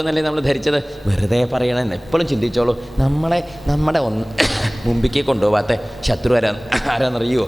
എന്നല്ലേ നമ്മൾ ധരിച്ചത്? വെറുതെ പറയണമെന്ന് എപ്പോഴും ചിന്തിച്ചോളൂ. നമ്മളെ നമ്മുടെ ഒന്ന് മുമ്പിക്ക് കൊണ്ടുപോകാത്ത ശത്രു ആരാ ആരാന്നറിയുമോ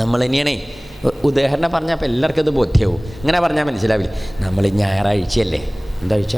നമ്മൾ തന്നെയാണേ ഉദാഹരണം പറഞ്ഞാൽ അപ്പോൾ എല്ലാവർക്കും ഇത് ബോധ്യവും. ഇങ്ങനെ പറഞ്ഞാൽ മനസ്സിലാവില്ല. നമ്മൾ ഞായറാഴ്ചയല്ലേ? എന്താ ആഴ്ച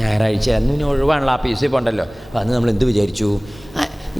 ഞായറാഴ്ച. അന്ന് ഇനി ഒഴിവാണല്ലോ ആ പീസിൽ പോകണ്ടല്ലോ അപ്പോൾ അന്ന് നമ്മൾ എന്ത് വിചാരിച്ചു?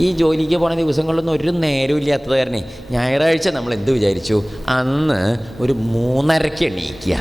ഈ ജോലിക്ക് പോണ ദിവസങ്ങളിലൊന്നും ഒരു നേരവും ഇല്ലാത്തത് കാരണേ ഞായറാഴ്ച നമ്മൾ എന്ത് വിചാരിച്ചു? അന്ന് ഒരു മൂന്നരയ്ക്ക് എണീക്കുക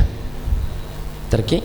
ഇത്രയ്ക്ക്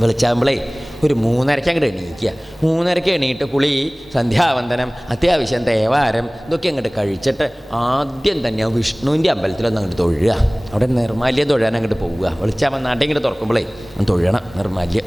വെളിച്ചാകുമ്പോഴേ ഒരു മൂന്നരയ്ക്ക് അങ്ങോട്ട് എണീക്കുക. മൂന്നരയ്ക്ക് എണീറ്റ് കുളി സന്ധ്യാവന്തനം അത്യാവശ്യം ദേവാരം ഇതൊക്കെ അങ്ങോട്ട് കഴിച്ചിട്ട് ആദ്യം തന്നെ വിഷ്ണുവിന്റെ അമ്പലത്തിലൊന്ന് അങ്ങോട്ട് തൊഴുക. അവിടെ നിർമാല്യം തൊഴാൻ അങ്ങോട്ട് പോവുക. വെളിച്ചാകുമ്പോൾ നാട്ടെ ഇങ്ങോട്ട് തുറക്കുമ്പോഴേ തൊഴണം നിർമാല്യം.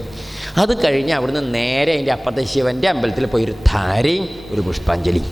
അത് കഴിഞ്ഞ് അവിടുന്ന് നേരെ അതിന്റെ അപ്പുറത്തെ ശിവന്റെ അമ്പലത്തിൽ പോയി ഒരു ധാരയും ഒരു പുഷ്പാഞ്ജലി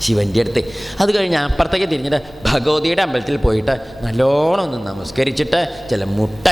ശിവന്റെ അടുത്ത്. അത് കഴിഞ്ഞ് അപ്പുറത്തേക്ക് തിരിഞ്ഞിട്ട് ഭഗവതിയുടെ അമ്പലത്തിൽ പോയിട്ട് നല്ലോണം ഒന്ന് നമസ്കരിച്ചിട്ട് ചില മുട്ട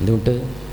എന്തുമുട്ട്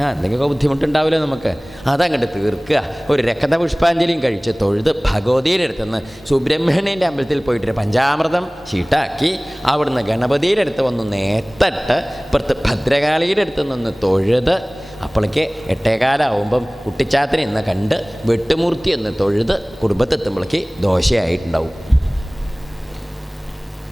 ആ എന്തെങ്കിലുമൊക്കെ ബുദ്ധിമുട്ടുണ്ടാവില്ലേ നമുക്ക്? അതങ്ങോട്ട് തീർക്കുക. ഒരു രക്ത പുഷ്പാഞ്ജലിയും കഴിച്ച് തൊഴുത് ഭഗവതിയുടെ അടുത്തുനിന്ന് സുബ്രഹ്മണ്യന്റെ അമ്പലത്തിൽ പോയിട്ട് പഞ്ചാമൃതം ചീട്ടാക്കി അവിടുന്ന് ഗണപതിയുടെ അടുത്ത് വന്ന് നേത്തട്ട് ഇപ്പുറത്ത് ഭദ്രകാളിയുടെ അടുത്ത് നിന്ന് തൊഴുത് അപ്പോഴേക്ക് എട്ടേകാലാവുമ്പം കുട്ടിച്ചാത്തനെ എന്ന് കണ്ട് വെട്ടുമൂർത്തി എന്ന് തൊഴുത് കുടുംബത്തെത്തുമ്പോഴേക്ക് ദോശയായിട്ടുണ്ടാവും.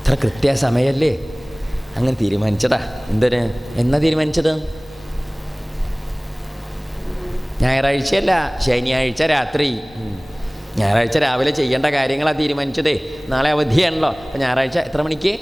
ഇത്ര കൃത്യസമയല്ലേ? അങ്ങനെ തീരുമാനിച്ചതാ. എന്തിന് എന്നാ തീരുമാനിച്ചത്? ഞായറാഴ്ചയല്ല ശനിയാഴ്ച രാത്രി. ഞായറാഴ്ച രാവിലെ ചെയ്യേണ്ട കാര്യങ്ങളാണ് തീരുമാനിച്ചതേ. നാളെ അവധിയാണല്ലോ. അപ്പം ഞായറാഴ്ച എത്ര മണിക്ക്?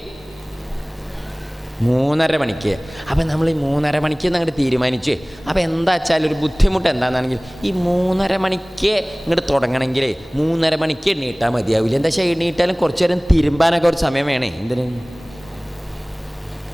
മൂന്നര മണിക്ക്. അപ്പം നമ്മൾ ഈ മൂന്നര മണിക്ക് അങ്ങോട്ട് തീരുമാനിച്ചു. അപ്പോൾ എന്താ വെച്ചാൽ ഒരു ബുദ്ധിമുട്ട് എന്താണെന്നാണെങ്കിൽ ഈ മൂന്നര മണിക്ക് ഇങ്ങോട്ട് തുടങ്ങണമെങ്കിൽ മൂന്നര മണിക്ക് എണ്ണീട്ടാൽ മതിയാവില്ല. എന്താ വെച്ചാൽ എണ്ണീട്ടാലും കുറച്ച് നേരം തിരുമ്പാനൊക്കെ ഒരു സമയം വേണേ. എന്തിന്?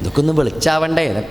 ഇതൊക്കെ ഒന്ന് വെളിച്ചാവണ്ടേ?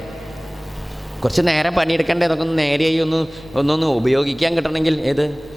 കുറച്ച് നേരം പണിയെടുക്കണ്ടേ? ഇതൊക്കെ ഒന്ന് നേരെയായി ഒന്ന് ഒന്നൊന്ന് ഉപയോഗിക്കാൻ കിട്ടണമെങ്കിൽ ഏത്?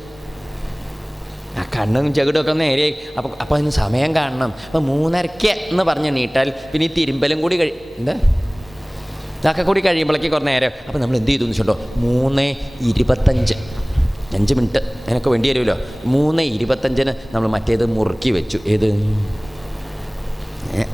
ആ കണ്ണും ചകിടും ഒക്കെ നേരെയായി അപ്പോൾ അപ്പോൾ അതിന് സമയം കാണണം. അപ്പോൾ മൂന്നരയ്ക്ക് എന്ന് പറഞ്ഞ് നീട്ടാൽ പിന്നെ ഈ തിരുമ്പലും കൂടി കഴി എന്താ? ഇതൊക്കെ കൂടി കഴിയുമ്പോഴേക്ക് കുറേ നേരം. അപ്പോൾ നമ്മൾ എന്ത് ചെയ്തു വെച്ചിട്ടോ മൂന്ന് ഇരുപത്തഞ്ച്. അഞ്ച് മിനിറ്റ്. അതിനൊക്കെ വേണ്ടി വരുമല്ലോ. മൂന്ന് ഇരുപത്തഞ്ചിന് നമ്മൾ മറ്റേത് മുറുക്കി വെച്ചു. ഏത്?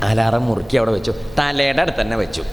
അലാറം മുറുക്കി അവിടെ വെച്ചു. തലയുടെ അടുത്ത് തന്നെ വെച്ചു.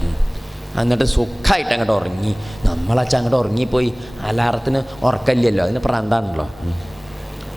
എന്നിട്ട് സുഖമായിട്ട് അങ്ങോട്ട് ഉറങ്ങി. നമ്മളച്ച അങ്ങോട്ട് ഉറങ്ങിപ്പോയി. അലാറത്തിന് ഉറക്കമില്ലല്ലോ. അതിന് പ്രാന്താണല്ലോ.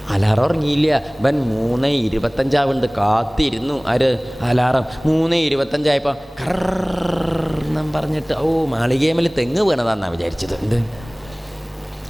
അലാറം ഉറങ്ങിയില്ല. ഇവൻ മൂന്ന് ഇരുപത്തഞ്ചാവുണ്ട് കാത്തിരുന്നു. ആര്? അലാറം. മൂന്ന് ഇരുപത്തഞ്ചായപ്പോൾ കറന്നും പറഞ്ഞിട്ട് ഓ മാളികേമൽ തെങ്ങ് വീണതാന്നാണ് വിചാരിച്ചത് എന്ത്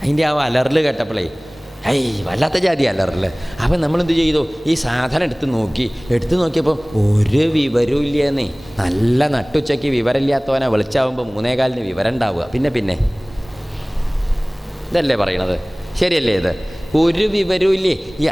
അതിന്റെ ആ അലറിൽ കേട്ടപ്പോഴേ ഐ വല്ലാത്ത ജാതി അല്ലറല്ലേ അപ്പം നമ്മളെന്ത് ചെയ്തു? ഈ സാധനം എടുത്ത് നോക്കി. എടുത്ത് നോക്കിയപ്പോൾ ഒരു വിവരവും ഇല്ലയെന്നേ. നല്ല നട്ടുച്ചയ്ക്ക് വിവരമില്ലാത്തവനെ വിളിച്ചാവുമ്പോൾ മൂന്നേകാലിന് വിവരം ഉണ്ടാവുക പിന്നെ പിന്നെ. ഇതല്ലേ പറയണത്? ശരിയല്ലേ ഇത്? ഒരു വിവരവും ഇല്ലേ? ഈ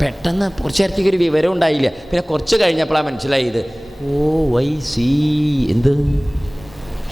പെട്ടെന്ന് കുറച്ച് നേരത്തേക്ക് ഒരു വിവരം ഉണ്ടായില്ല. പിന്നെ കുറച്ച് കഴിഞ്ഞപ്പോഴാണ് മനസ്സിലായത്. ഓ വൈ സി എന്ത്?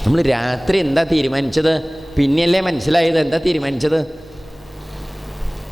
നമ്മൾ രാത്രി എന്താ തീരുമാനിച്ചത്? പിന്നെയല്ലേ മനസ്സിലായത്? എന്താ തീരുമാനിച്ചത്?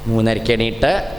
മൂന്നരയ്ക്ക് എണീട്ട്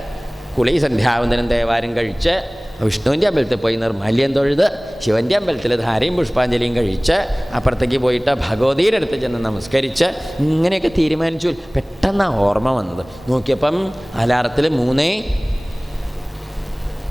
കുളി സന്ധ്യാവന്തനം ദേവാരം കഴിച്ച് വിഷ്ണുവിന്റെ അമ്പലത്തിൽ പോയി നിർമാല്യം തൊഴുത് ശിവന്റെ അമ്പലത്തിൽ ധാരയും പുഷ്പാഞ്ജലിയും കഴിച്ച് അപ്പുറത്തേക്ക് പോയിട്ട് ഭഗവതിയുടെ അടുത്ത് ചെന്ന് നമസ്കരിച്ച് ഇങ്ങനെയൊക്കെ തീരുമാനിച്ചു. പെട്ടെന്ന് ഓർമ്മ വന്നത്. നോക്കിയപ്പം അലാറത്തിൽ മൂന്നേ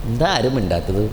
എന്താ ആരും ഉണ്ടാത്തത്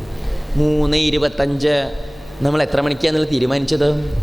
മൂന്ന് ഇരുപത്തഞ്ച്. നമ്മൾ എത്ര മണിക്കാണെന്നുള്ള തീരുമാനിച്ചത്?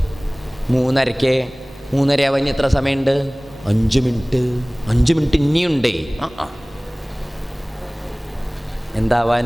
മൂന്നരയ്ക്ക്. മൂന്നര ആവാൻ എത്ര സമയമുണ്ട്? അഞ്ച് മിനിറ്റ് അഞ്ച് മിനിറ്റ് ഇനിയുണ്ടേ. എന്താവാൻ?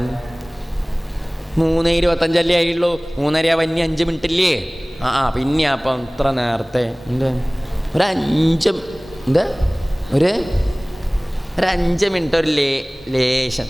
മൂന്ന് ഇരുപത്തഞ്ചല്ലേ ആയുള്ളൂ. മൂന്നര ആവാൻ ഇനി അഞ്ച് മിനിറ്റ് ഇല്ലേ ആ ആ പിന്നെ അപ്പം ഇത്ര നേരത്തെ. എന്താ? ഒരു അഞ്ച് എന്താ? ഒരു ഒരു അഞ്ച് മിനിറ്റ് ഒരു ലേ ലേശം.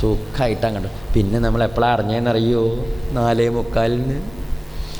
സുഖമായിട്ട് അങ്ങോട്ട്. പിന്നെ നമ്മൾ എപ്പോഴാണ് അറിഞ്ഞതെന്നറിയോ നാലേ മുക്കാലിന്.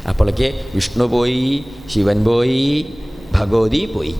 അപ്പോഴേക്ക് വിഷ്ണു പോയി ശിവൻ പോയി ഭഗവതി പോയി.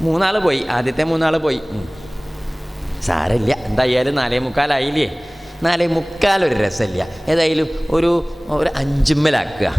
മൂന്നാൾ പോയി. ആദ്യത്തെ മൂന്നാൾ പോയി. സാരമില്ല. എന്തായാലും നാലേ മുക്കാലായില്ലേ? നാലേ മുക്കാൽ ഒരു രസമില്ല. ഏതായാലും ഒരു ഒരു അഞ്ചുമ്മലാക്കുക.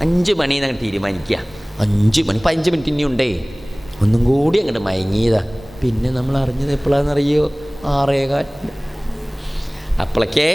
അഞ്ച് മണി എന്നങ്ങ് തീരുമാനിക്കുക. അഞ്ച് മണി ഇപ്പം അഞ്ച് മിനിറ്റ് ഇനി ഉണ്ടേ. ഒന്നും കൂടി അങ്ങോട്ട് മയങ്ങിയതാ. പിന്നെ നമ്മൾ അറിഞ്ഞത് എപ്പോഴാണെന്നറിയോ? ആറേകാൽ. അപ്പോഴൊക്കെ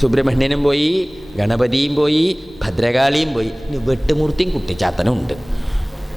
സുബ്രഹ്മണ്യനും പോയി. ഗണപതിയും പോയി ഭദ്രകാളിയും പോയി. ഇനി വെട്ടുമൂർത്തിയും കുട്ടിച്ചാത്തനും ഉണ്ട്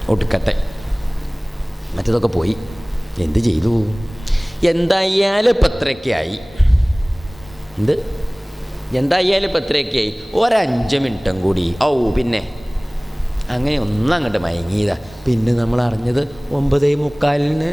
ഒടുക്കത്തെ. മറ്റതൊക്കെ പോയി. എന്ത് ചെയ്തു? എന്തായാലും ഇപ്പം ഇത്രയൊക്കെയായി എന്ത്? എന്തായാലും ഇപ്പം എത്രയൊക്കെയായി ഒരഞ്ച് മിനിറ്റും കൂടി. ഔ പിന്നെ. അങ്ങനെ ഒന്നും അങ്ങോട്ട് മയങ്ങിയതാ. പിന്നെ നമ്മൾ അറിഞ്ഞത് ഒമ്പതേ മുക്കാലിന്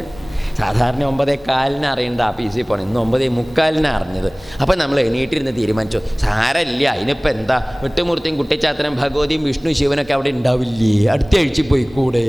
സാധാരണ ഒമ്പതേ കാലിന് അറിയേണ്ട ആ പി സി പോണം. ഇന്ന് ഒമ്പതേ മുക്കാലിന് അറിഞ്ഞത്. അപ്പം നമ്മൾ എണീറ്റിരുന്ന് തീരുമാനിച്ചു. സാരമില്ല അതിനിപ്പോൾ എന്താ? വിട്ടുമൂർത്തിയും കുട്ടിച്ചാത്തനും ഭഗവതിയും വിഷ്ണു ശിവനൊക്കെ അവിടെ ഉണ്ടാവില്ലേ? അടുത്ത ആഴ്ച പോയിക്കൂടെ?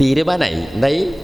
തീരുമാനമായി എന്തായി?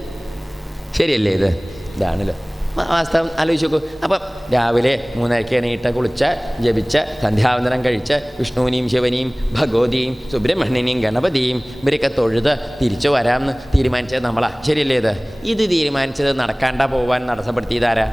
ശരിയല്ലേ ഇത്? ഇതാണല്ലോ. വാസ്തവം ആലോചിച്ച് നോക്കൂ. അപ്പം രാവിലെ മൂന്നരയ്ക്ക് എണീട്ട കുളിച്ച ജപിച്ച സന്ധ്യാവന്തരം കഴിച്ച വിഷ്ണുവിനെയും ശിവനെയും ഭഗവതിയും സുബ്രഹ്മണ്യനെയും ഗണപതിയും ഇവരൊക്കെ തൊഴുത് തിരിച്ചു വരാമെന്ന് തീരുമാനിച്ചത് നമ്മളാ. ശരിയല്ലേ ഇത്? ഇത് തീരുമാനിച്ചത് നടക്കാണ്ട പോവാൻ തടസ്സപ്പെടുത്തിയതാരാ?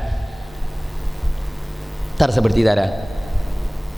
തടസ്സപ്പെടുത്തിയതാരാ?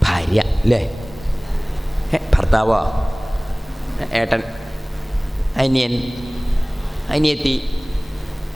ഭാര്യ അല്ലേ? ഭർത്താവോ? ഏട്ടൻ അനിയൻ അനിയത്തി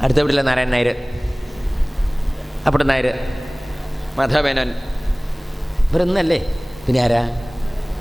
അടുത്ത വീട്ടിലെ നാരായണ നായർ അപ്പോൾ നായർ മാധവമേനോൻ ഇവരൊന്നല്ലേ പിന്നെ ആരാ?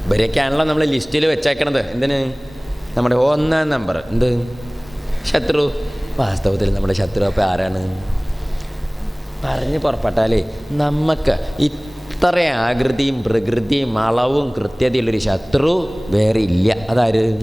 ഇവരൊക്കെയാണല്ലോ നമ്മൾ ലിസ്റ്റിൽ വെച്ചേക്കണത്. എന്തിന്? നമ്മുടെ ഒന്നാം നമ്പർ. എന്ത്? ശത്രു. വാസ്തവത്തിൽ നമ്മുടെ ശത്രു അപ്പോൾ ആരാണ്? പറഞ്ഞ് പുറപ്പെട്ടാലേ നമുക്ക് ഇത്ര ആകൃതിയും പ്രകൃതിയും അളവും കൃത്യതയുള്ളൊരു ശത്രു വേറെ ഇല്ല. അതാര്?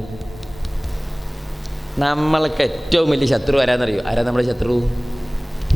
നമ്മൾക്ക് ഏറ്റവും വലിയ ശത്രു ആരാന്നറിയോ? ആരാ നമ്മുടെ ശത്രു?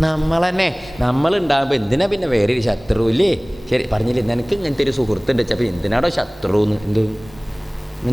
നമ്മൾ തന്നെ നമ്മളുണ്ടാകുമ്പോൾ എന്തിനാ പിന്നെ വേറെ ശത്രു ഇല്ലേ? ശരി പറഞ്ഞില്ലേ നിനക്ക് ഇങ്ങനത്തെ ഒരു സുഹൃത്തുണ്ട് വെച്ചപ്പോൾ എന്തിനാടോ ശത്രു എന്ന്? എന്ത്?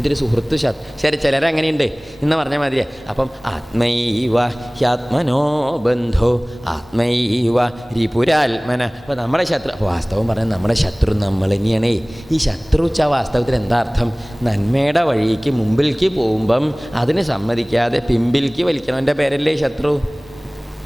ഒരു സുഹൃത്ത് ശത് ശരി ചിലരങ്ങനെയുണ്ട്. എന്ന് പറഞ്ഞാൽ മതിയേ അപ്പം ആത്മൈവ ഹ്യാത്മനോ ബന്ധോ ആത്മൈവ രിപുരാത്മന. അപ്പോൾ നമ്മുടെ ശത്രു അപ്പോൾ വാസ്തവം പറഞ്ഞാൽ നമ്മുടെ ശത്രു നമ്മൾ തന്നെയാണേ. ഈ ശത്രു വെച്ചാൽ വാസ്തവത്തിൽ എന്താ അർത്ഥം? നന്മയുടെ വഴിക്ക് മുമ്പിലേക്ക് പോകുമ്പം അതിന് സമ്മതിക്കാതെ പിമ്പിലേക്ക് വലിക്കണവന്റെ പേരല്ലേ ശത്രു?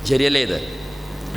ശരിയല്ലേ ഇത്?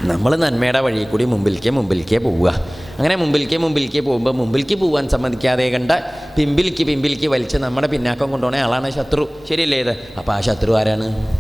നമ്മൾ നന്മയുടെ വഴി കൂടി മുമ്പിലേക്ക് മുമ്പിലേക്ക് പോവുക. അങ്ങനെ മുമ്പിലേക്ക് മുമ്പിലേക്ക് പോകുമ്പോൾ മുമ്പിലേക്ക് പോകാൻ സമ്മതിക്കാതെ കണ്ട പിമ്പിലേക്ക് പിമ്പിലേക്ക് വലിച്ച് നമ്മുടെ പിന്നാക്കം കൊണ്ടുപോണ ആളാണ് ശത്രു. ശരിയല്ലേ ഇത്? അപ്പോൾ ആ ശത്രു ആരാണ്?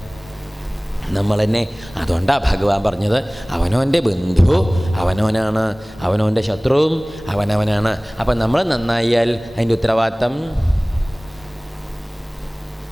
നമ്മൾ തന്നെ. അതുകൊണ്ടാണ് ഭഗവാൻ പറഞ്ഞത് അവനവന്റെ ബന്ധു അവനവനാണ് അവനവന്റെ ശത്രുവും അവനവനാണ്. അപ്പം നമ്മൾ നന്നായാൽ അതിന്റെ ഉത്തരവാദിത്തം?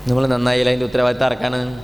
നമ്മൾ നന്നായാൽ അതിന്റെ ഉത്തരവാദിത്തം ആർക്കാണ്?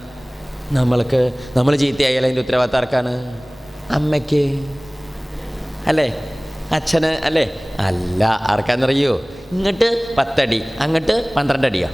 നമ്മൾക്ക്. നമ്മൾ ചീത്തയായാൽ അതിന്റെ ഉത്തരവാദിത്തം ആർക്കാണ്? അമ്മയ്ക്ക്. അല്ലേ? അച്ഛന് അല്ലേ? അല്ല ആർക്കാന്നറിയോ? ഇങ്ങോട്ട് പത്തടി അങ്ങോട്ട് പന്ത്രണ്ട് അടിയാ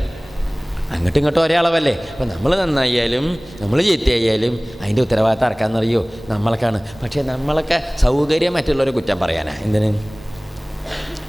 അങ്ങോട്ടും ഇങ്ങോട്ടും ഒരേ അളവല്ലേ അപ്പം നമ്മൾ നന്നായാലും നമ്മൾ ചീത്തയായാലും അതിന്റെ ഉത്തരവാദിത്തം ആർക്കാന്നറിയോ? നമ്മൾക്കാണ് പക്ഷേ നമ്മളൊക്കെ സൗകര്യം മറ്റുള്ളവരെ കുറ്റം പറയാനാണ് എന്തിന്?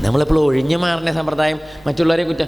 നമ്മളിപ്പോൾ ഒഴിഞ്ഞു മാറുന്ന സമ്പ്രദായം മറ്റുള്ളവരെ കുറ്റം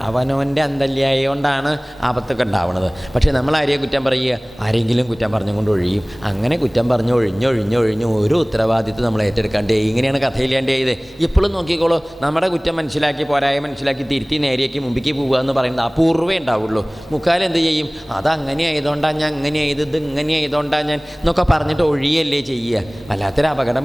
അവനവന്റെ അന്തല്യായ കൊണ്ടാണ് ആപത്തൊക്കെ ഉണ്ടാവുന്നത് പക്ഷേ നമ്മൾ ആരെയും കുറ്റം പറയുക? ആരെങ്കിലും കുറ്റം പറഞ്ഞുകൊണ്ട് ഒഴിയും. അങ്ങനെ കുറ്റം പറഞ്ഞ് ഒഴിഞ്ഞ് ഒഴിഞ്ഞ് ഒരു ഉത്തരവാദിത്വം നമ്മൾ ഏറ്റെടുക്കാണ്ടേ ഇങ്ങനെയാണ് കഥയില്ലാണ്ട് ചെയ്ത്. ഇപ്പോഴും നോക്കിക്കോളൂ നമ്മുടെ കുറ്റം മനസ്സിലാക്കി പോരായ മനസ്സിലാക്കി തിരുത്തി നേരെയൊക്കെ മുമ്പിക്ക് പോവുക എന്ന് പറയുന്നത് അപൂർവേ ഉണ്ടാവുള്ളൂ. മുക്കാൽ എന്ത് ചെയ്യും? അതങ്ങനെ ആയതുകൊണ്ടാണ് ഞാൻ അങ്ങനെ ചെയ്ത് ഇത് ഇങ്ങനെ ആയതുകൊണ്ടാണ് ഞാൻ എന്നൊക്കെ പറഞ്ഞിട്ട് ഒഴിയല്ലേ ചെയ്യുക. വല്ലാത്തൊരു അപകടം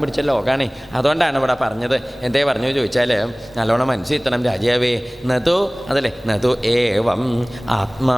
പിടിച്ച ലോകമാണ് അതുകൊണ്ടാണ് ഇവിടെ പറഞ്ഞത്. എന്തേ പറഞ്ഞു? ചോദിച്ചാൽ നല്ലോണം മനസ്സിത്തണം രാജാവേ. നതു അതല്ലേ? നതു ഏവം ആത്മാ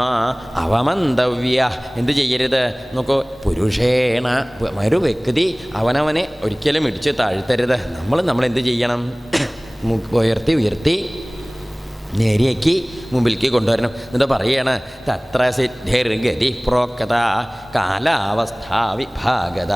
അവമന്തവ്യ. എന്ത് ചെയ്യരുത്? നോക്കൂ പുരുഷേണ ഒരു വ്യക്തി അവനവനെ ഒരിക്കലും ഇടിച്ച് താഴ്ത്തരുത്. നമ്മൾ നമ്മൾ എന്ത് ചെയ്യണം ഉയർത്തി ഉയർത്തി നേരെയാക്കി മുമ്പിലേക്ക് കൊണ്ടുവരണം. എന്നിട്ട് പറയണ തത്ര സിദ്ധിർഗതി പ്രോക്ത കാലാവസ്ഥ വിഭാഗത.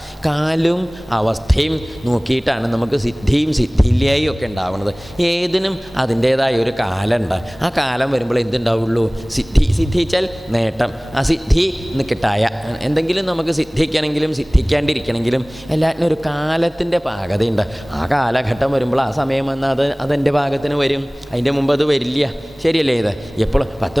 കാലും അവസ്ഥയും നോക്കിയിട്ടാണ് നമുക്ക് സിദ്ധിയും സിദ്ധിയില്ലായും ഒക്കെ ഉണ്ടാവുന്നത്. ഏതിനും അതിന്റേതായ ഒരു കാലമുണ്ട്. ആ കാലം വരുമ്പോൾ എന്തുണ്ടാവുള്ളൂ? സിദ്ധി സിദ്ധിച്ചാൽ നേട്ടം. ആ സിദ്ധി എന്ന് കിട്ടായ എന്തെങ്കിലും നമുക്ക് സിദ്ധിക്കണമെങ്കിലും സിദ്ധിക്കാണ്ടിരിക്കണമെങ്കിലും എല്ലാത്തിനും ഒരു കാലത്തിന്റെ പാകതയുണ്ട്. ആ കാലഘട്ടം വരുമ്പോൾ ആ സമയം വന്നാൽ അത് അതെന്റെ പാകത്തിന് വരും. അതിന്റെ മുമ്പ് അത് വരില്ല. ശരിയല്ലേ? ഇത് എപ്പോഴും പത്ത്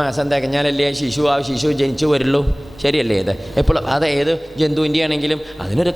മാസം തികഞ്ഞാലല്ലേ ശിശു ആ ശിശു ജനിച്ചു വരുള്ളൂ. ശരിയല്ലേ ഇത്? എപ്പോഴും അത് ഏത് ജന്തുവിന്റെ ആണെങ്കിലും അതിനൊരു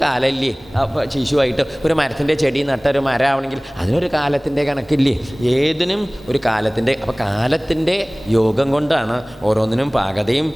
പ- ശിശുവായിട്ട് ഒരു മരത്തിന്റെ ചെടി നട്ട ഒരു മരമാണെങ്കിൽ അതിനൊരു കാലത്തിന്റെ കണക്കില്ലേ? ഏതിനും ഒരു കാലത്തിന്റെ അപ്പോൾ കാലത്തിന്റെ യോഗം കൊണ്ടാണ് ഓരോന്നിനും പാകതയും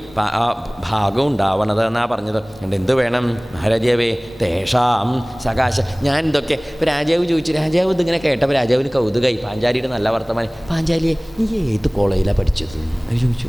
ഭാഗവും ഉണ്ടാവണത് എന്നാണ് പറഞ്ഞത്. അതുകൊണ്ട് എന്ത് വേണം? മഹാരാജാവേ തേഷാം സകാശ ഞാൻ ഇതൊക്കെ. ഇപ്പോൾ രാജാവ് ചോദിച്ചു രാജാവ് ഇതിങ്ങനെ കേട്ടപ്പോൾ രാജാവിന് കൗതുകമായി പാഞ്ചാലിയുടെ നല്ല വർത്തമാനം. പാഞ്ചാലിയെ നീ ഏത് കോളേജിലാണ് പഠിച്ചത്? ചോദിച്ചു.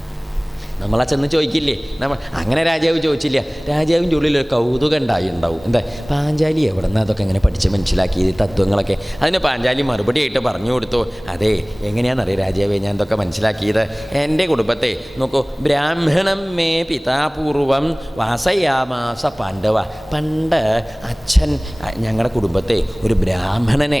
നമ്മളാ ചെന്ന് ചോദിക്കില്ലേ? നമ്മൾ അങ്ങനെ രാജാവ് ചോദിച്ചില്ല. രാജാവിന്റെ ഉള്ളിൽ ഒരു കൗതുകം ഉണ്ടായി ഉണ്ടാവും. എന്താ? പാഞ്ചാലി എവിടെ നിന്ന് അതൊക്കെ എങ്ങനെ പഠിച്ച് മനസ്സിലാക്കി ഈ തത്വങ്ങളൊക്കെ. അതിന് പാഞ്ചാലി മറുപടി ആയിട്ട് പറഞ്ഞു കൊടുത്തു. അതെ എങ്ങനെയാണെന്നറിയാം രാജാവേ ഞാൻ ഇതൊക്കെ മനസ്സിലാക്കിയത്? എന്റെ കുടുംബത്തെ നോക്കൂ. ബ്രാഹ്മണം മേ പിതാപൂർവം വാസയാമാസ പാണ്ഡവ. പണ്ട് അച്ഛൻ ഞങ്ങളുടെ കുടുംബത്തെ ഒരു ബ്രാഹ്മണനെ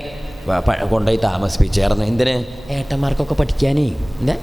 കൊണ്ടുപോയി താമസിപ്പിച്ചേർന്ന് എന്തിന്? ഏട്ടന്മാർക്കൊക്കെ പഠിക്കാനേ. എന്താ?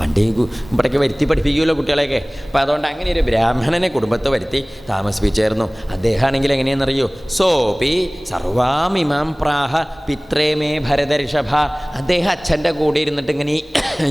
പണ്ട് ഇവിടേക്ക് വരുത്തി പഠിപ്പിക്കുമല്ലോ കുട്ടികളെയൊക്കെ. അപ്പോൾ അതുകൊണ്ട് അങ്ങനെ ഒരു ബ്രാഹ്മണനെ കുടുംബത്തെ വരുത്തി താമസിപ്പിച്ചായിരുന്നു. അദ്ദേഹമാണെങ്കിൽ എങ്ങനെയെന്നറിയോ? സോപി സർവാമിമാം പ്രാഹ പിത്രേമേ ഭരതഋഷഭ അദ്ദേഹം അച്ഛന്റെ കൂടെ ഇരുന്നിട്ട് ഇങ്ങനെ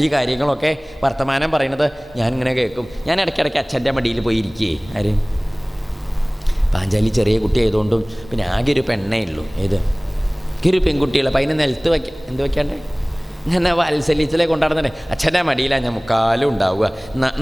ഈ കാര്യങ്ങളൊക്കെ വർത്തമാനം പറയുന്നത് ഇങ്ങനെ കേൾക്കും. ഞാൻ ഇടയ്ക്കിടയ്ക്ക് അച്ഛന്റെ മടിയിൽ പോയി ഇരിക്കേ. ആര്? പാഞ്ചാലി ചെറിയ കുട്ടി ആയതുകൊണ്ടും പിന്നെ ആകെ ഒരു പെണ്ണേ ഉള്ളൂ. ഏത്? ഒരു പെൺകുട്ടിയുള്ള അപ്പം അതിനെ നിലത്ത് വയ്ക്കാം എന്ത് വയ്ക്കാണ്ട്? ഇങ്ങനെ വാത്സല്യത്തിലെ കൊണ്ടാടുന്നുണ്ട് അച്ഛന്റെ മടിയിലാണ് ഞാൻ മുക്കാലും ഉണ്ടാവുക.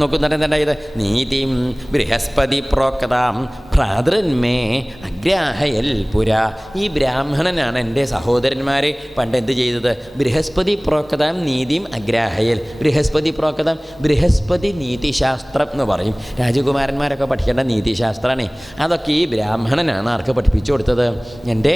നോക്കുന്നുണ്ട് എന്തായത് നീതിം ബൃഹസ്പതി പ്രോക്താം ഭ്രാതൃന്മേ അഗ്രാഹയൽ പുര. ഈ ബ്രാഹ്മണനാണ് എന്റെ സഹോദരന്മാർ പണ്ട് എന്ത് ചെയ്തത്? ബൃഹസ്പതി പ്രോക്താം നീതിം അഗ്രാഹയൽ. ബൃഹസ്പതി പ്രോക്താം ബൃഹസ്പതി നീതിശാസ്ത്രം എന്ന് പറയും. രാജകുമാരന്മാരൊക്കെ പഠിക്കേണ്ട നീതിശാസ്ത്രമാണ് അതൊക്കെ ഈ ബ്രാഹ്മണനാണ് ആർക്ക് പഠിപ്പിച്ചു കൊടുത്തത്? എന്റെ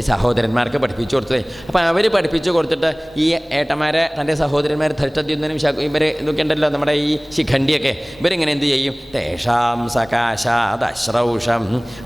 സഹോദരന്മാർക്ക് പഠിപ്പിച്ചു കൊടുത്തത്. അപ്പോൾ അവർ പഠിപ്പിച്ചു കൊടുത്തിട്ട് ഈ ഏട്ടന്മാരെ തന്റെ സഹോദരന്മാർ ധരിച്ചദ്യുന്നനും ഇവർ ഇതൊക്കെ ഉണ്ടല്ലോ നമ്മുടെ ഈ ശിഖണ്ഡിയൊക്കെ ഇവരിങ്ങനെ എന്ത് ചെയ്യും? തേഷാം സകാശാദശ്രൗഷം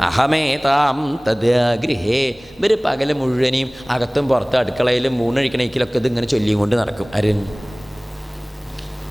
അഹമേതാം തത് ഗൃഹേ ഇവർ പകൽ മുഴുവനെയും അകത്തും പുറത്തും അടുക്കളയിലും മൂന്നഴിക്കണേക്കിലൊക്കെ ഇതിങ്ങനെ ചൊല്ലിയും കൊണ്ട് നടക്കും. ആരും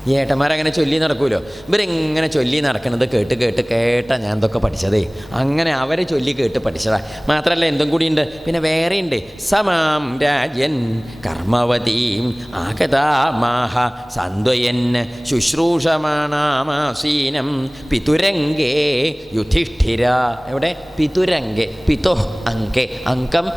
ഈ ഏട്ടന്മാരങ്ങനെ ചൊല്ലി നടക്കുമല്ലോ ഇവരിങ്ങനെ ചൊല്ലി നടക്കുന്നത് കേട്ട് കേട്ട് കേട്ടാ ഞാൻ ഇതൊക്കെ പഠിച്ചതേ. അങ്ങനെ അവരെ ചൊല്ലി കേട്ട് പഠിച്ചതാ. മാത്രമല്ല എന്തും കൂടിയുണ്ട്. പിന്നെ വേറെയുണ്ട്. സമാം രാജൻ കർമ്മവതീം ആകതാമാഹ സന്ത്വയൻ ശുശ്രൂഷമാണാമാസീനം പിതുരംഗേ യുധിഷ്ഠിര. എവിടെ? പിതുരംഗെ. പിതു അങ്കെ അങ്കം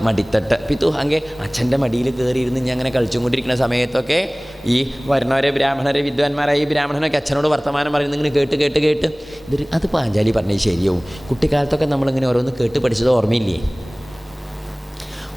മടിത്തട്ട്. പിതു അങ്കെ അച്ഛന്റെ മടിയിൽ കയറിയിരുന്ന് ഞാൻ അങ്ങനെ കളിച്ചുകൊണ്ടിരിക്കുന്ന സമയത്തൊക്കെ ഈ വരുന്നവരെ ബ്രാഹ്മണരെ വിദ്വാൻമാരായി ഈ ബ്രാഹ്മണനൊക്കെ അച്ഛനോട് വർത്തമാനം പറയുന്നത് ഇങ്ങനെ കേട്ട് കേട്ട് കേട്ട്. ഇതൊരു അത് പാഞ്ചാലി പറഞ്ഞത് ശരിയാവും. കുട്ടിക്കാലത്തൊക്കെ നമ്മളിങ്ങനെ ഓരോന്ന് കേട്ട് പഠിച്ചത് ഓർമ്മയില്ലേ?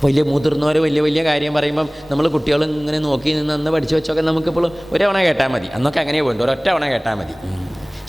വലിയ മുതിർന്നവർ വലിയ വലിയ കാര്യം പറയുമ്പം നമ്മൾ കുട്ടികൾ ഇങ്ങനെ നോക്കി നിന്ന് അന്ന് പഠിച്ചു വെച്ചൊക്കെ നമുക്കിപ്പോൾ ഒരവണ കേട്ടാൽ മതി. അന്നൊക്കെ അങ്ങനെ പോയിട്ട് ഒരൊറ്റ തവണ കേട്ടാൽ മതി.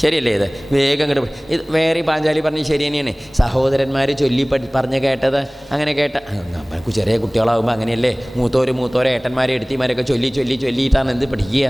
ശരിയല്ലേ ഇത്? വേഗം അങ്ങോട്ട്. ഇത് വേറെ പാഞ്ചാലി പറഞ്ഞ് ശരി തന്നെയാണ്. സഹോദരന്മാർ ചൊല്ലി പറഞ്ഞ് കേട്ടത് അങ്ങനെ കേട്ട നമ്മൾക്ക് ചെറിയ കുട്ടികളാകുമ്പോൾ അങ്ങനെയല്ലേ? മൂത്തോര് മൂത്തോരെ ഏട്ടന്മാരെ എടുത്തിമാരൊക്കെ ചൊല്ലി ചൊല്ലി ചൊല്ലിയിട്ടാണ് എന്ത് പഠിക്കുക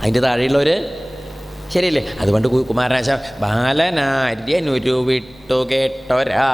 അതിന്റെ താഴെയുള്ളവർ ശരിയല്ലേ? അതുകൊണ്ട് കുമാരനാശ ബാലനാര്യനൊരു വിട്ടു കേട്ടൊരാ.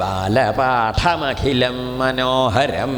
ബാലപാഠമഖിലം മനോഹരം.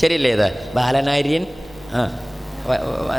ശരിയല്ലേ ഇത്? ബാലനാര്യൻ? ആ.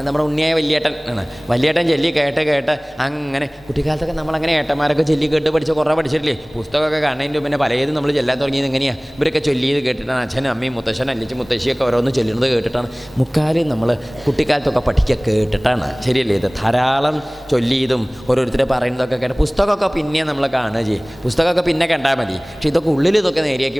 നമ്മുടെ ഉണ്ണിയായ വലിയേട്ടൻ ആണ്. വലിയേട്ടൻ ചെല്ലി കേട്ട് കേട്ട് അങ്ങനെ കുട്ടിക്കാലത്തൊക്കെ നമ്മളങ്ങനെ ഏട്ടന്മാരൊക്കെ ചൊല്ലി കേട്ട് പഠിച്ച് കുറേ പഠിച്ചിട്ടില്ലേ? പുസ്തകമൊക്കെ കാണുന്നതിന്റെ പിന്നെ പലതും നമ്മൾ ചെല്ലാൻ തുടങ്ങിയത് എങ്ങനെയാണ് ഇവരൊക്കെ ചൊല്ലിയത് കേട്ടിട്ടാണ് അച്ഛനും അമ്മയും മുത്തശ്ശൻ അല്ലെങ്കിൽ മുത്തശ്ശിയൊക്കെ ഓരോന്ന് ചൊല്ലുന്നത് കേട്ടിട്ടാണ്. മുക്കാലും നമ്മൾ കുട്ടിക്കാലത്തൊക്കെ പഠിക്കുക കേട്ടിട്ടാണ്. ശരിയല്ലേ ഇത്? ധാരാളം ചൊല്ലിയതും ഓരോരുത്തരെ പറയുന്നതൊക്കെ കേട്ട് പുസ്തകമൊക്കെ പിന്നെ നമ്മൾ കാണുക ചെയ്യും. പുസ്തകമൊക്കെ പിന്നെ കണ്ടാൽ മതി. പക്ഷെ ഇതൊക്കെ ഉള്ളിൽ ഇതൊക്കെ നേരിയാക്കി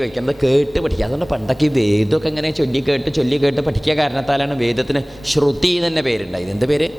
വെക്കുന്നത് കേട്ട് പഠിക്കുക. അതുകൊണ്ട് പണ്ടൊക്കെ ഈ വേദമൊക്കെ ഇങ്ങനെ ചൊല്ലി കേട്ട് ചൊല്ലി കേട്ട് പഠിക്കുക കാരണത്താലാണ് വേദത്തിന് ശ്രുതി തന്നെ പേരുണ്ടായി. എന്ത് പേര്?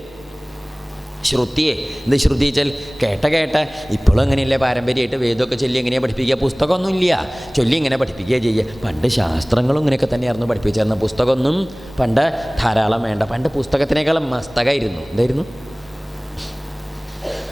ശ്രുതിയെ. എന്ത് ശ്രുതി വെച്ചാൽ കേട്ട കേട്ട. ഇപ്പോഴും അങ്ങനെയല്ലേ പാരമ്പര്യമായിട്ട് വേദമൊക്കെ ചൊല്ലി എങ്ങനെയാണ് പഠിപ്പിക്കുക? പുസ്തകമൊന്നുമില്ല. ചൊല്ലി ഇങ്ങനെ പഠിപ്പിക്കുക ചെയ്യുക. പണ്ട് ശാസ്ത്രങ്ങളും ഇങ്ങനെയൊക്കെ തന്നെയായിരുന്നു പഠിപ്പിച്ചിരുന്നത്. പുസ്തകമൊന്നും പണ്ട് ധാരാളം വേണ്ട. പണ്ട് പുസ്തകത്തിനേക്കാളും മസ്തകമായിരുന്നു. എന്തായിരുന്നു?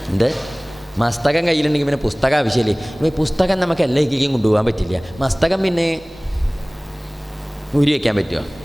എന്ത്? മസ്തകം കയ്യിലുണ്ടെങ്കിൽ പിന്നെ പുസ്തകം ആവശ്യമില്ലേ? ഈ പുസ്തകം നമുക്ക് എല്ലായ്ക്കും കൊണ്ടുപോകാൻ പറ്റില്ല. മസ്തകം പിന്നെ ഊരി വയ്ക്കാൻ പറ്റുമോ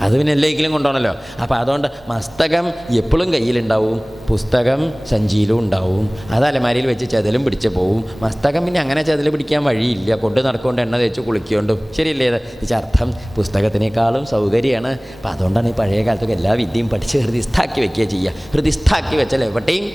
അത് പിന്നെ എല്ലായ്ക്കിലും കൊണ്ടുപോകണമല്ലോ അപ്പോൾ അതുകൊണ്ട് മസ്തകം എപ്പോഴും കയ്യിലുണ്ടാവും പുസ്തകം സഞ്ചിയിലും ഉണ്ടാവും അത് അലമാരിയിൽ വെച്ച് ചതിലും പിടിച്ച് പോവും. മസ്തകം പിന്നെ അങ്ങനെ ചതിൽ പിടിക്കാൻ വഴിയില്ല. കൊണ്ട് നടക്കൊണ്ട് എണ്ണ തേച്ച് കുളിക്കൊണ്ടും. ശരിയല്ലേ ഇത്? അർത്ഥം പുസ്തകത്തിനേക്കാളും സൗകര്യമാണ്. അപ്പോൾ അതുകൊണ്ടാണ് ഈ പഴയ കാലത്തൊക്കെ എല്ലാ വിദ്യയും പഠിച്ച് ഹൃദിസ്ഥാക്കി വെക്കുക ചെയ്യുക. ഹൃദിസ്ഥാക്കി വെച്ചാൽ എവിടെയും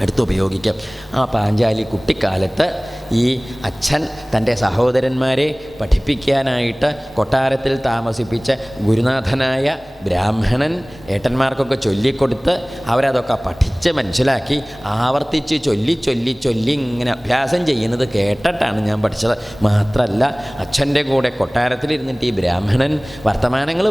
എടുത്ത് ഉപയോഗിക്കാം. ആ പാഞ്ചാലി കുട്ടിക്കാലത്ത് ഈ അച്ഛൻ തന്റെ സഹോദരന്മാരെ പഠിപ്പിക്കാനായിട്ട് കൊട്ടാരത്തിൽ താമസിപ്പിച്ച ഗുരുനാഥനായ ബ്രാഹ്മണൻ ഏട്ടന്മാർക്കൊക്കെ ചൊല്ലിക്കൊടുത്ത് അവരതൊക്കെ പഠിച്ച് മനസ്സിലാക്കി ആവർത്തിച്ച് ചൊല്ലി ചൊല്ലി ചൊല്ലി ഇങ്ങനെ അഭ്യാസം ചെയ്യുന്നത് കേട്ടിട്ടാണ് ഞാൻ പഠിച്ചത്. മാത്രമല്ല അച്ഛന്റെ കൂടെ കൊട്ടാരത്തിലിരുന്നിട്ട് ഈ ബ്രാഹ്മണൻ വർത്തമാനങ്ങൾ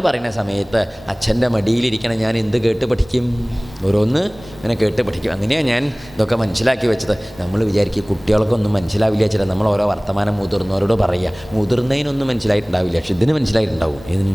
പറയുന്ന സമയത്ത് അച്ഛന്റെ മടിയിലിരിക്കണം ഞാൻ എന്ത് കേട്ട് പഠിക്കും? ഓരോന്ന് ഇങ്ങനെ കേട്ട് പഠിക്കും. അങ്ങനെയാണ് ഞാൻ ഇതൊക്കെ മനസ്സിലാക്കി വെച്ചത്. നമ്മൾ വിചാരിക്കും കുട്ടികൾക്കൊന്നും മനസ്സിലാവില്ല ചേട്ടാ നമ്മൾ ഓരോ വർത്തമാനം മുതിർന്നവരോട് പറയുക. മുതിർന്നതിനൊന്നും മനസ്സിലായിട്ടുണ്ടാവില്ല. പക്ഷെ ഇതിന് മനസ്സിലായിട്ടുണ്ടാവും. ഇതിന്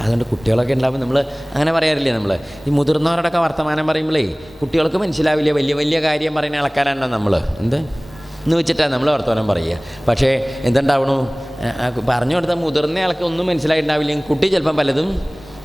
അതുകൊണ്ട് കുട്ടികളൊക്കെ ഉണ്ടാവും നമ്മൾ അങ്ങനെ പറയാറില്ലേ നമ്മൾ ഈ മുതിർന്നവരോടൊക്കെ വർത്തമാനം പറയുമ്പോഴേ കുട്ടികൾക്ക് മനസ്സിലാവില്ല. വലിയ വലിയ കാര്യം പറയുന്ന ആൾക്കാരാണോ നമ്മൾ എന്ത്? എന്ന് വെച്ചിട്ടാണ് നമ്മൾ വർത്തമാനം പറയുക. പക്ഷേ എന്തുണ്ടാവണു? പറഞ്ഞു കൊടുത്ത മുതിർന്ന ആൾക്ക് ഒന്നും മനസ്സിലായിട്ടുണ്ടാവില്ല. കുട്ടി ചിലപ്പം പലതും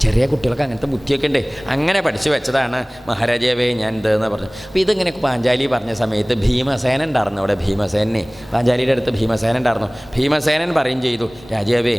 ചെറിയ കുട്ടികൾക്ക് അങ്ങനത്തെ ബുദ്ധിയൊക്കെ ഉണ്ട്. അങ്ങനെ പഠിച്ചു വെച്ചതാണ് മഹാരാജാവേ ഞാൻ ഇതെന്ന് പറഞ്ഞു. അപ്പോൾ ഇതിങ്ങനെ പാഞ്ചാലി പറഞ്ഞ സമയത്ത് ഭീമസേനൻ ഉണ്ടായിരുന്നു അവിടെ ഭീമസേനെ പാഞ്ചാലിയുടെ അടുത്ത് ഭീമസേനൻ ഉണ്ടായിരുന്നു. ഭീമസേനൻ പറയും ചെയ്തു രാജാവേ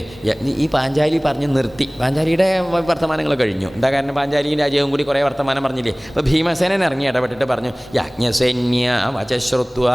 ഈ പാഞ്ചാലി പറഞ്ഞ് നിർത്തി. പാഞ്ചാലിയുടെ വർത്തമാനങ്ങൾ കഴിഞ്ഞു. എന്താ കാരണം പാഞ്ചാലിയും രാജാവും കൂടി കുറേ വർത്തമാനം പറഞ്ഞില്ലേ? അപ്പോൾ ഭീമസേനൻ ഇറങ്ങി ഇടപെട്ടിട്ട് പറഞ്ഞു യജ്ഞസൈന്യ വചശ്രുത്വ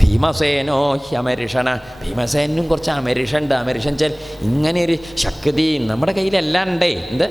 ഭീമസേനോ ഹ്യമരിഷണ. ഭീമസേനും കുറച്ച് അമരിഷുണ്ട് അമരിഷൻ വെച്ചാൽ ഇങ്ങനെ ഒരു ശക്തി നമ്മുടെ കയ്യിലെല്ലാം ഉണ്ടേ. എന്ത്?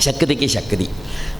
ശക്തിക്ക് ശക്തി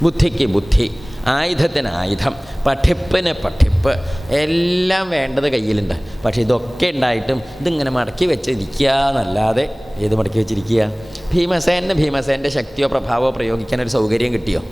ബുദ്ധിക്ക് ബുദ്ധി ആയുധത്തിന് ആയുധം പഠിപ്പിന് പഠിപ്പ് എല്ലാം വേണ്ടത് കയ്യിലുണ്ട്. പക്ഷേ ഇതൊക്കെ ഉണ്ടായിട്ടും ഇതിങ്ങനെ മടക്കി വെച്ചിരിക്കുക എന്നല്ലാതെ ഏത് മടക്കി വെച്ചിരിക്കുക? ഭീമസേന ഭീമസേന്റെ ശക്തിയോ പ്രഭാവമോ പ്രയോഗിക്കാൻ ഒരു സൗകര്യം കിട്ടിയോ?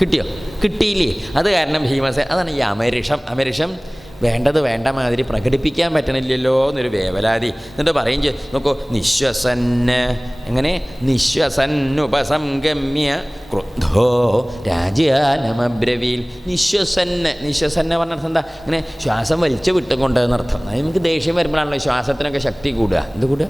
കിട്ടിയോ? കിട്ടിയില്ലേ? അത് കാരണം ഭീമസേൻ അതാണ് ഈ അമരിഷം. അമരിഷം വേണ്ടത് വേണ്ട മാതിരി പ്രകടിപ്പിക്കാൻ പറ്റണില്ലല്ലോ എന്നൊരു വേവലാതി. എന്നിട്ട് പറയും നോക്കൂ നിശ്വസന് എങ്ങനെ? നിശ്വസന്നുപസംഗമ്യ ക്രുദ്ധോ രാജ്യാനമബ്രവീൽ. നിശ്വസന് നിശ്വസന്ന പറഞ്ഞ അർത്ഥം എന്താ? ഇങ്ങനെ ശ്വാസം വലിച്ചു വിട്ടുകൊണ്ട് അർത്ഥം. അത് നമുക്ക് ദേഷ്യം വരുമ്പോഴാണല്ലോ ശ്വാസത്തിനൊക്കെ ശക്തി കൂടുക. എന്ത് കൂടുക?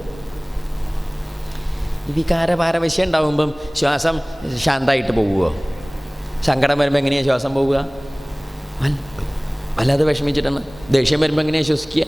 ഈ വികാരപാരവശ്യം ഉണ്ടാവുമ്പം ശ്വാസം ശാന്തമായിട്ട് പോവുമോ സങ്കടം വരുമ്പോൾ എങ്ങനെയാണ് ശ്വാസം പോവുക? വല്ല- വല്ലാതെ വിഷമിച്ചിട്ടാണ് ദേഷ്യം വരുമ്പോൾ എങ്ങനെയാണ് ശ്വസിക്കുക?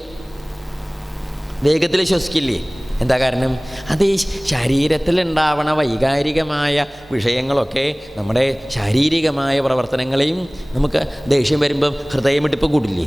വേഗത്തിൽ ശ്വസിക്കില്ലേ? എന്താ കാരണം? അത് ഈ ശരീരത്തിലുണ്ടാവണ വൈകാരികമായ വിഷയങ്ങളൊക്കെ നമ്മുടെ ശാരീരികമായ പ്രവർത്തനങ്ങളെയും നമുക്ക് ദേഷ്യം വരുമ്പം ഹൃദയമിട്ടിപ്പ് കൂടില്ലേ?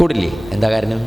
കൂടില്ലേ? എന്താ കാരണം?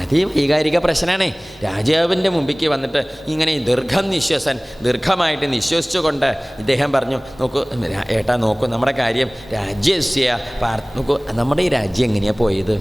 അത് വൈകാരിക പ്രശ്നമാണേ. രാജാവിന്റെ മുമ്പിക്ക് വന്നിട്ട് ഇങ്ങനെ ദീർഘം നിശ്വസൻ ദീർഘമായിട്ട് നിശ്വസിച്ചുകൊണ്ട് ഇദ്ദേഹം പറഞ്ഞു നോക്കൂ ഏട്ടാ നോക്കൂ നമ്മുടെ കാര്യം രാജ്യസ്യ പാർ നോക്കൂ നമ്മുടെ ഈ രാജ്യം എങ്ങനെയാണ് പോയത്?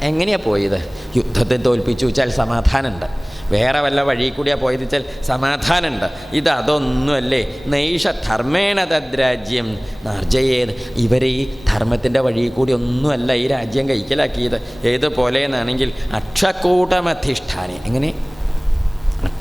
എങ്ങനെയാണ് പോയത്? യുദ്ധത്തെ തോൽപ്പിച്ചു വെച്ചാൽ സമാധാനമുണ്ട്. വേറെ വല്ല വഴി കൂടിയാ പോയത് വെച്ചാൽ സമാധാനമുണ്ട്. ഇത് അതൊന്നുമല്ലേ? നൈഷ ധർമ്മേണ തദ്രാജ്യം. നാർജയേത്. ഇവർ ഈ ധർമ്മത്തിന്റെ വഴി കൂടി ഒന്നുമല്ല ഈ രാജ്യം കൈക്കലാക്കിയത്. ഏതുപോലെ എന്നാണെങ്കിൽ അക്ഷക്കൂട്ടമധിഷ്ഠാനെ എങ്ങനെ?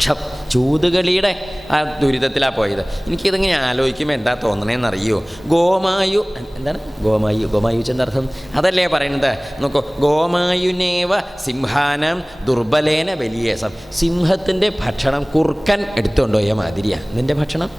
അക്ഷം ചൂതുകളിയുടെ ആ ദുരിതത്തിലാണ് പോയത്. എനിക്കിതിങ്ങനെ ആലോചിക്കുമ്പോൾ എന്താ തോന്നണേന്നറിയോ? ഗോമായു എന്താണ്? ഗോമായു ഗോമായു ചെന്നർത്ഥം. അതല്ലേ പറയുന്നത്? നോക്കൂ ഗോമായുനേവ സിംഹാനം ദുർബലേന വലിയേസം സിംഹത്തിന്റെ ഭക്ഷണം കുറുക്കൻ എടുത്തുകൊണ്ടുപോയ മാതിരിയാണ് നിന്റെ ഭക്ഷണം?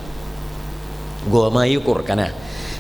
ഗോമായു കുറുക്കനാ.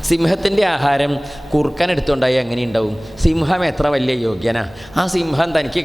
സിംഹത്തിന്റെ ആഹാരം കുറുക്കൻ എടുത്തുകൊണ്ടായി എങ്ങനെയുണ്ടാവും? സിംഹം എത്ര വലിയ യോഗ്യനാ. ആ സിംഹം തനിക്ക്